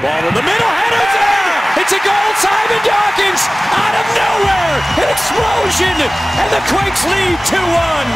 Ball in the middle, headers in! It's a goal, Simon Dawkins! Out of nowhere! An explosion! And the Quakes lead 2-1!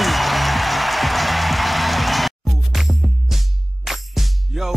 Yo.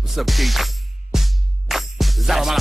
What's up, Keith? That's my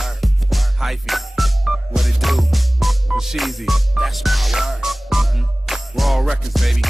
word. Hyphy. What it do? Sheezy. That's my word. Raw Records, baby.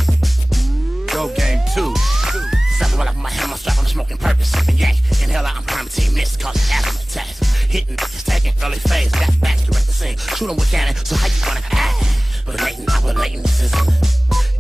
Shoot 'em with cannon, so how you gonna act? Belating, operating, this is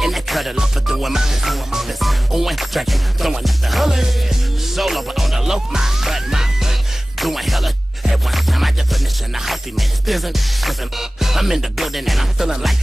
in that cuddle up for doing my business. Owen, drinking, throwing up the hully. Solo, but on the low, my butt, my butt. Doing hella at one time, my definition of hyphy man is business. Listen, I'm in the building and I'm feeling like.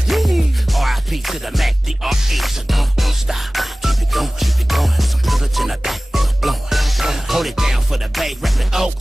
R.I.P. to the Mac, the R.E. So don't, don't stop. Keep it going, keep it going. Some privilege in the back, blowing. Hold it down for the Bay, reppin' Oakland. Oh,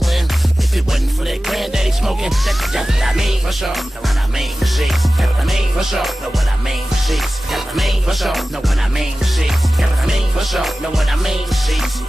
smoking, that's, what I mean. For sure, know what I mean. Know what I mean. For sure, know what I mean. Sheets, know what I mean. For sure, know what I mean. Sheets, know what I mean. For sure, know what I mean. Sheets.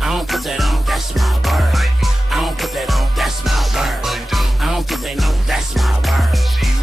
I don't put that on, that's my word. I don't put that on, that's my word. I don't think they know, that's my word.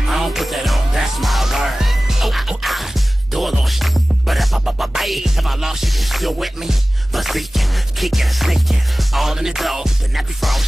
I don't put that on, that's my word. Oh, oh, ah, do a little shit. But if I, if I lost you, you still with me? But speaking, kicking, sneaking, all in the dog, the nappy frog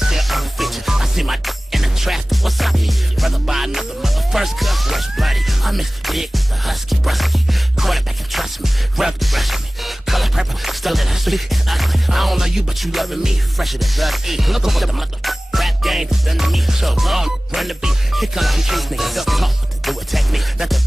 left, the way they. I see my in the traffic, what's up? Brother buy another mother, first cut, fresh bloody. I miss big, the husky, brusky. Quarterback and trust me, rub the brush me. Color purple, still in the street, it's ugly. I don't love you, but you loving me, fresher than blood. Look over the mother, rap game, done to me. So long, run the beat. Here comes some trees, niggas. Self talk, what to do with technique. Not the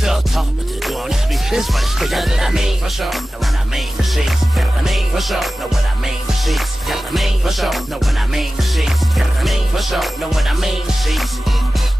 bank, self talk, what to do on this for the street, that's I mean. For sure, know what I mean. Know what I mean. For sure, know what I mean. Know what I mean. For sure, know what I mean. Know what I mean. For sure, know what I mean. Sheets.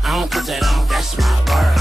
I don't put that on, that's my word.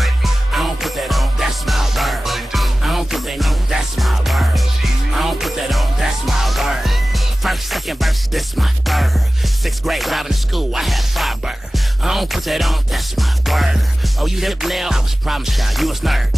I don't put that on, that's my word. I don't think they know, that's my word. I don't put that on, that's my word. First, second verse, this my third. Sixth grade, driving to school, I had five firebird. Don't put that on, that's my word. Oh, you hip now? I was problem child, you was nerd.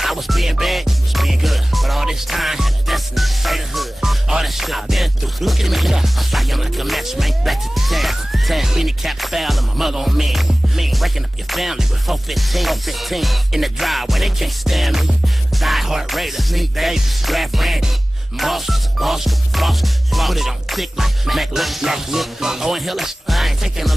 I was being bad, you was being good. But all this time, had a destiny, hood. All that shit I've been through, look at me now. I fly I'm like a match, man, back to the town. Mini cap foul, and my mother on me. Me, breaking up your family with 415, 415. In the driveway, they can't stand me. Die Hard Raiders, Sneak Davis, Draft Randy. Monsters, monsters, floss, put it on thick like Mac Lip, Mac Lip. Oh, and Hillis, I ain't taking a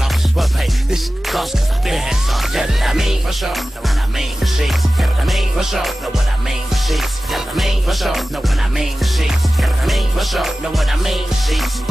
loss. But pay this cost, cause I've been had thoughts. Get what I mean? For sure. Know what I mean? For sheets. Get what I mean? For sure. Know what I mean? For sheets. Get what I mean? For sure. Know what I mean? For sheets. Get what I mean? For sure. Know what I mean? For sheets.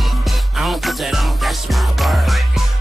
I don't put that on, that's my word.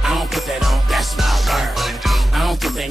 I don't put that on, that's my word. I don't think they